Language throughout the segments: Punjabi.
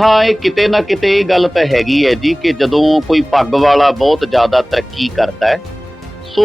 ਹਾਂ, ਇਹ ਕਿਤੇ ਨਾ ਕਿਤੇ ਇਹ ਗੱਲ ਤਾਂ ਹੈਗੀ ਹੈ ਜੀ ਕਿ ਜਦੋਂ ਕੋਈ ਪੱਗ ਵਾਲਾ ਬਹੁਤ ਜ਼ਿਆਦਾ ਤਰੱਕੀ ਕਰਦਾ ਹੈ, ਸੋ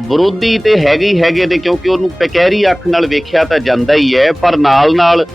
ਵਿਰੋਧੀ ਤੇ ਹੈਗੇ ਹੀ ਹੈਗੇ ਨੇ ਕਿਉਂਕਿ ਉਹਨੂੰ ਪਕੈਰੀ ਅੱਖ ਨਾਲ ਵੇਖਿਆ ਤਾਂ ਜਾਂਦਾ ਹੀ ਹੈ, ਪਰ ਨਾਲ ਨਾਲ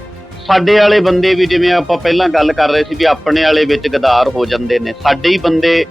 ਸਾਡੇ ਵਾਲੇ ਬੰਦੇ ਵੀ ਜਿਵੇਂ ਆਪਾਂ ਪਹਿਲਾਂ ਗੱਲ ਕਰ ਰਹੇ ਸੀ ਵੀ ਆਪਣੇ ਵਾਲੇ ਵਿੱਚ ਗਦਾਰ ਹੋ ਜਾਂਦੇ ਨੇ। ਸਾਡੇ ਹੀ ਬੰਦੇ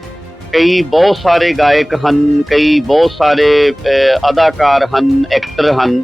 ਕਈ ਬਹੁਤ ਸਾਰੇ ਗਾਇਕ ਹਨ, ਕਈ ਬਹੁਤ ਸਾਰੇ ਅਦਾਕਾਰ ਹਨ ਐਕਟਰ ਹਨ,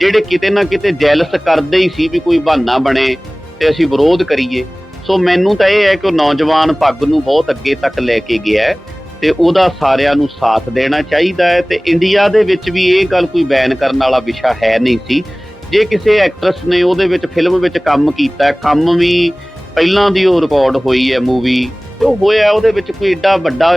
ਜਿਹੜੇ ਕਿਤੇ ਨਾ ਕਿਤੇ ਜੈਲਸ ਕਰਦੇ ਹੀ ਸੀ ਵੀ ਕੋਈ ਬਹਾਨਾ ਬਣੇ ਤੇ ਅਸੀਂ ਵਿਰੋਧ ਕਰੀਏ। ਸੋ ਮੈਨੂੰ ਤਾਂ ਇਹ ਹੈ ਕਿ ਉਹ ਨੌਜਵਾਨ ਪੱਗ ਨੂੰ ਬਹੁਤ ਅੱਗੇ ਤੱਕ ਲੈ ਕੇ ਗਿਆ ਹੈ ਤੇ ਉਹਦਾ ਸਾਰਿਆਂ ਨੂੰ ਸਾਥ ਦੇਣਾ ਚਾਹੀਦਾ ਹੈ ਤੇ ਇੰਡੀਆ ਦੇ ਵਿੱਚ ਵੀ ਇਹ ਗੱਲ ਕੋਈ ਬੈਨ ਕਰਨ ਵਾਲਾ ਵਿਸ਼ਾ ਹੈ ਨਹੀਂ ਸੀ। ਜੇ ਕਿਸੇ ਐਕਟਰਸ ਨੇ ਉਹਦੇ ਵਿੱਚ ਫਿਲਮ ਵਿੱਚ ਕੰਮ ਕੀਤਾ ਕੰਮ ਵੀ ਪਹਿਲਾਂ ਦੀ ਉਹ ਰਿਕਾਰਡ ਹੋਈ ਹੈ ਮੂਵੀ ਉਹ ਹੋਇਆ ਉਹਦੇ ਵਿੱਚ ਕੋਈ ਏਡਾ ਵੱਡਾ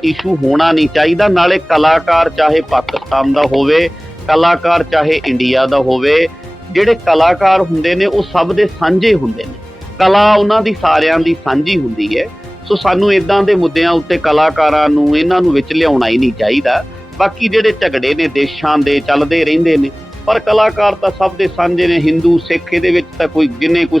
ਇਸ਼ੂ ਹੋਣਾ ਨਹੀਂ ਚਾਹੀਦਾ। ਨਾਲੇ ਕਲਾਕਾਰ ਚਾਹੇ ਪਾਕਿਸਤਾਨ ਦਾ ਹੋਵੇ, ਕਲਾਕਾਰ ਚਾਹੇ ਇੰਡੀਆ ਦਾ ਹੋਵੇ, ਜਿਹੜੇ ਕਲਾਕਾਰ ਹੁੰਦੇ ਨੇ ਉਹ ਸਭ ਦੇ ਸਾਂਝੇ ਹੁੰਦੇ ਨੇ। ਕਲਾ ਉਹਨਾਂ ਦੀ ਸਾਰਿਆਂ ਦੀ ਸਾਂਝੀ ਹੁੰਦੀ ਹੈ। ਸੋ ਸਾਨੂੰ ਇਦਾਂ ਦੇ ਮੁੱਦਿਆਂ ਉੱਤੇ ਕਲਾਕਾਰਾਂ ਨੂੰ, ਇਹਨਾਂ ਨੂੰ ਵਿੱਚ ਲਿਆਉਣਾ ਹੀ ਨਹੀਂ ਚਾਹੀਦਾ। ਬਾਕੀ ਜਿਹੜੇ ਝਗੜੇ ਨੇ, ਦੇਸ਼ਾਂ ਦੇ ਚੱਲਦੇ ਰਹਿੰਦੇ ਨੇ, ਪਰ ਕਲਾਕਾਰ ਤਾਂ ਸਭ ਦੇ ਸਾਂਝੇ ਨੇ। ਹਿੰਦੂ, ਸਿੱਖ ਇਹਦੇ ਵਿੱਚ ਤਾਂ ਕੋਈ ਜਿਹਨੇ ਕੋਈ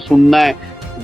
ਸੁਣਨਾ ਹੈ,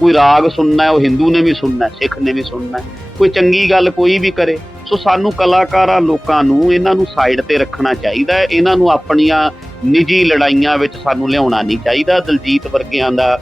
ਕੋਈ ਰਾਗ ਸੁਣਨਾ ਹੈ, ਉਹ ਹਿੰਦੂ ਨੇ ਵੀ ਸੁਣਨਾ ਹੈ, ਸਿੱਖ ਨੇ ਵੀ ਸੁਣਨਾ ਹੈ। ਕੋਈ ਚੰਗੀ ਗੱਲ ਕੋਈ ਵੀ ਕਰੇ। ਸੋ ਸਾਨੂੰ ਕਲਾਕਾਰਾਂ ਲੋਕਾਂ ਨੂੰ ਇਹਨਾਂ ਨੂੰ ਸਾਈਡ ਤੇ ਰੱਖਣਾ ਚਾਹੀਦਾ ਹੈ। ਇਹਨਾਂ ਨੂੰ ਆਪਣੀਆਂ ਨਿੱਜੀ ਲੜਾਈਆਂ ਵਿੱਚ ਸਾਨੂੰ ਲਿਆਉਣਾ ਨਹੀਂ ਚਾਹੀਦਾ। ਦਲਜੀਤ ਵਰਗਿਆਂ ਦਾ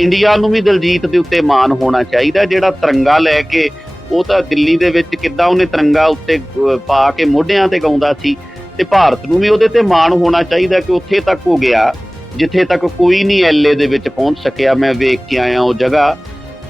ਇੰਡੀਆ ਨੂੰ ਵੀ ਦਲਜੀਤ ਦੇ ਉੱਤੇ ਮਾਣ ਹੋਣਾ ਚਾਹੀਦਾ, ਜਿਹੜਾ ਤਿਰੰਗਾ ਲੈ ਕੇ ਉਹ ਤਾਂ ਦਿੱਲੀ ਦੇ ਵਿੱਚ ਕਿੱਦਾਂ ਉਹਨੇ ਤਿਰੰਗਾ ਉੱਤੇ ਪਾ ਕੇ ਮੋਢਿਆਂ ਤੇ ਗਾਉਂਦਾ ਸੀ ਤੇ ਭਾਰਤ ਨੂੰ ਵੀ ਉਹਦੇ ਤੇ ਮਾਣ ਹੋਣਾ ਚਾਹੀਦਾ ਕਿ ਉੱਥੇ ਤੱਕ ਹੋ ਗਿਆ, ਜਿੱਥੇ ਤੱਕ ਕੋਈ ਨਹੀਂ ਐਲਏ ਦੇ ਵਿੱਚ ਪਹੁੰਚ ਸਕਿਆ, ਮੈਂ ਵੇਖ ਕੇ ਆਇਆ ਉਹ ਜਗ੍ਹਾ।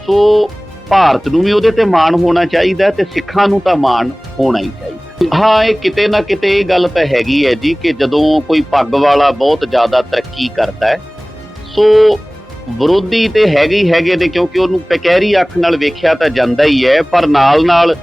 ਸੋ ਭਾਰਤ ਨੂੰ ਵੀ ਉਹਦੇ ਤੇ ਮਾਣ ਹੋਣਾ ਚਾਹੀਦਾ ਤੇ ਸਿੱਖਾਂ ਨੂੰ ਤਾਂ ਮਾਣ ਹੋਣਾ ਹੀ ਚਾਹੀਦਾ। ਹਾਂ, ਇਹ ਕਿਤੇ ਨਾ ਕਿਤੇ ਇਹ ਗੱਲ ਤਾਂ ਹੈਗੀ ਹੈ ਜੀ ਕਿ ਜਦੋਂ ਕੋਈ ਪੱਗ ਵਾਲਾ ਬਹੁਤ ਜ਼ਿਆਦਾ ਤਰੱਕੀ ਕਰਦਾ ਹੈ, ਸੋ ਵਿਰੋਧੀ ਤੇ ਹੈਗੇ ਹੀ ਹੈਗੇ ਨੇ ਕਿਉਂਕਿ ਉਹਨੂੰ ਪਕੈਰੀ ਅੱਖ ਨਾਲ ਵੇਖਿਆ ਤਾਂ ਜਾਂਦਾ ਹੀ ਹੈ, ਪਰ ਨਾਲ ਨਾਲ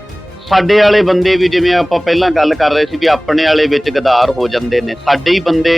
ਸਾਡੇ ਵਾਲੇ ਬੰਦੇ ਵੀ ਜਿਵੇਂ ਆਪਾਂ ਪਹਿਲਾਂ ਗੱਲ ਕਰ ਰਹੇ ਸੀ ਵੀ ਆਪਣੇ ਵਾਲੇ ਵਿੱਚ ਗਦਾਰ ਹੋ ਜਾਂਦੇ ਨੇ। ਸਾਡੇ ਹੀ ਬੰਦੇ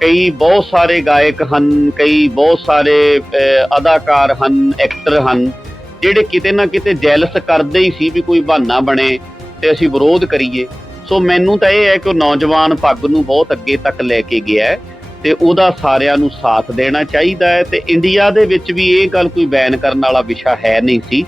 ਕਈ ਬਹੁਤ ਸਾਰੇ ਗਾਇਕ ਹਨ, ਕਈ ਬਹੁਤ ਸਾਰੇ ਅਦਾਕਾਰ ਹਨ ਐਕਟਰ ਹਨ, ਜਿਹੜੇ ਕਿਤੇ ਨਾ ਕਿਤੇ ਜੈਲਸ ਕਰਦੇ ਹੀ ਸੀ ਵੀ ਕੋਈ ਬਹਾਨਾ ਬਣੇ ਤੇ ਅਸੀਂ ਵਿਰੋਧ ਕਰੀਏ। ਸੋ ਮੈਨੂੰ ਤਾਂ ਇਹ ਹੈ ਕਿ ਉਹ ਨੌਜਵਾਨ ਪੱਗ ਨੂੰ ਬਹੁਤ ਅੱਗੇ ਤੱਕ ਲੈ ਕੇ ਗਿਆ ਹੈ। ਤੇ ਉਹਦਾ ਸਾਰਿਆਂ ਨੂੰ ਸਾਥ ਦੇਣਾ ਚਾਹੀਦਾ ਹੈ ਤੇ ਇੰਡੀਆ ਦੇ ਵਿੱਚ ਵੀ ਇਹ ਗੱਲ ਕੋਈ ਬੈਨ ਕਰਨ ਵਾਲਾ ਵਿਸ਼ਾ ਹੈ ਨਹੀਂ ਸੀ।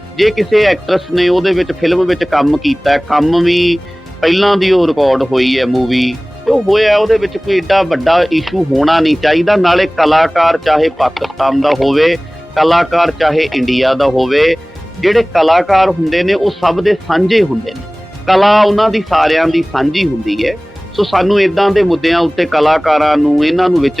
ਜੇ ਕਿਸੇ ਐਕਟਰਸ ਨੇ ਉਹਦੇ ਵਿੱਚ ਫਿਲਮ ਵਿੱਚ ਕੰਮ ਕੀਤਾ, ਕੰਮ ਵੀ ਪਹਿਲਾਂ ਦੀ ਉਹ ਰਿਕਾਰਡ ਹੋਈ ਹੈ ਮੂਵੀ ਉਹ ਹੋਇਆ ਉਹਦੇ ਵਿੱਚ ਕੋਈ ਏਡਾ ਵੱਡਾ ਇਸ਼ੂ ਹੋਣਾ ਨਹੀਂ ਚਾਹੀਦਾ। ਨਾਲੇ ਕਲਾਕਾਰ ਚਾਹੇ ਪਾਕਿਸਤਾਨ ਦਾ ਹੋਵੇ, ਕਲਾਕਾਰ ਚਾਹੇ ਇੰਡੀਆ ਦਾ ਹੋਵੇ, ਜਿਹੜੇ ਕਲਾਕਾਰ ਹੁੰਦੇ ਨੇ ਉਹ ਸਭ ਦੇ ਸਾਂਝੇ ਹੁੰਦੇ ਨੇ। ਕਲਾ ਉਹਨਾਂ ਦੀ ਸਾਰਿਆਂ ਦੀ ਸਾਂਝੀ ਹੁੰਦੀ ਹੈ। ਸੋ ਸਾਨੂੰ ਇਦਾਂ ਦੇ ਮੁੱਦਿਆਂ ਉੱਤੇ ਕਲਾਕਾਰਾਂ ਨੂੰ, ਇਹਨਾਂ ਨੂੰ ਵਿੱਚ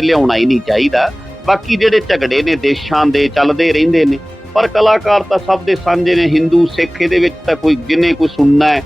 ਲਿਆਉਣਾ ਹੀ ਨਹੀਂ ਚਾਹੀਦਾ। ਬਾਕੀ ਜਿਹੜੇ ਝਗੜੇ ਨੇ, ਦੇਸ਼ਾਂ ਦੇ ਚੱਲਦੇ ਰਹਿੰਦੇ ਨੇ, ਪਰ ਕਲਾਕਾਰ ਤਾਂ ਸਭ ਦੇ ਸਾਂਝੇ ਨੇ। ਹਿੰਦੂ, ਸਿੱਖ, ਇਹਦੇ ਵਿੱਚ ਤਾਂ ਕੋਈ ਜਿਹਨੇ ਕੋਈ ਸੁਣਨਾ ਹੈ,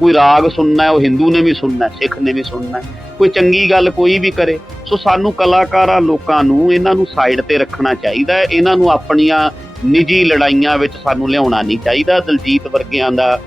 ਕੋਈ ਰਾਗ ਸੁਣਨਾ ਹੈ, ਉਹ ਹਿੰਦੂ ਨੇ ਵੀ ਸੁਣਨਾ ਹੈ, ਸਿੱਖ ਨੇ ਵੀ ਸੁਣਨਾ ਹੈ। ਕੋਈ ਚੰਗੀ ਗੱਲ ਕੋਈ ਵੀ ਕਰੇ। ਸੋ ਸਾਨੂੰ ਕਲਾਕਾਰਾਂ ਲੋਕਾਂ ਨੂੰ ਇਹਨਾਂ ਨੂੰ ਸਾਈਡ ਤੇ ਰੱਖਣਾ ਚਾਹੀਦਾ ਹੈ। ਇਹਨਾਂ ਨੂੰ ਆਪਣੀਆਂ ਨਿੱਜੀ ਲੜਾਈਆਂ ਵਿੱਚ ਸਾਨੂੰ ਲਿਆਉਣਾ ਨਹੀਂ ਚਾਹੀਦਾ। ਦਲਜੀਤ ਵਰਗਿਆਂ ਦਾ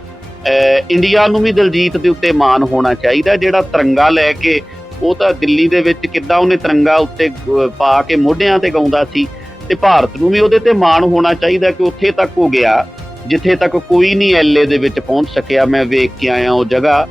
ਇੰਡੀਆ ਨੂੰ ਵੀ ਦਲਜੀਤ ਦੇ ਉੱਤੇ ਮਾਣ ਹੋਣਾ ਚਾਹੀਦਾ ਜਿਹੜਾ ਤਿਰੰਗਾ ਲੈ ਕੇ ਉਹ ਤਾਂ ਦਿੱਲੀ ਦੇ ਵਿੱਚ ਕਿੱਦਾਂ ਉਹਨੇ ਤਿਰੰਗਾ ਉੱਤੇ ਪਾ ਕੇ ਮੋਢਿਆਂ ਤੇ ਗਾਉਂਦਾ ਸੀ ਤੇ ਭਾਰਤ ਨੂੰ ਵੀ ਉਹਦੇ ਤੇ ਮਾਣ ਹੋਣਾ ਚਾਹੀਦਾ ਕਿ ਉੱਥੇ ਤੱਕ ਹੋ ਗਿਆ, ਜਿੱਥੇ ਤੱਕ ਕੋਈ ਨਹੀਂ ਐਲਏ ਦੇ ਵਿੱਚ ਪਹੁੰਚ ਸਕਿਆ। ਮੈਂ ਵੇਖ ਕੇ ਆਇਆ ਉਹ ਜਗ੍ਹਾ।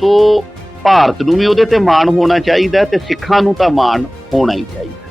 ਸੋ ਭਾਰਤ ਨੂੰ ਵੀ ਉਹਦੇ ਤੇ ਮਾਣ ਹੋਣਾ ਚਾਹੀਦਾ ਤੇ ਸਿੱਖਾਂ ਨੂੰ ਤਾਂ ਮਾਣ ਹੋਣਾ ਹੀ ਚਾਹੀਦਾ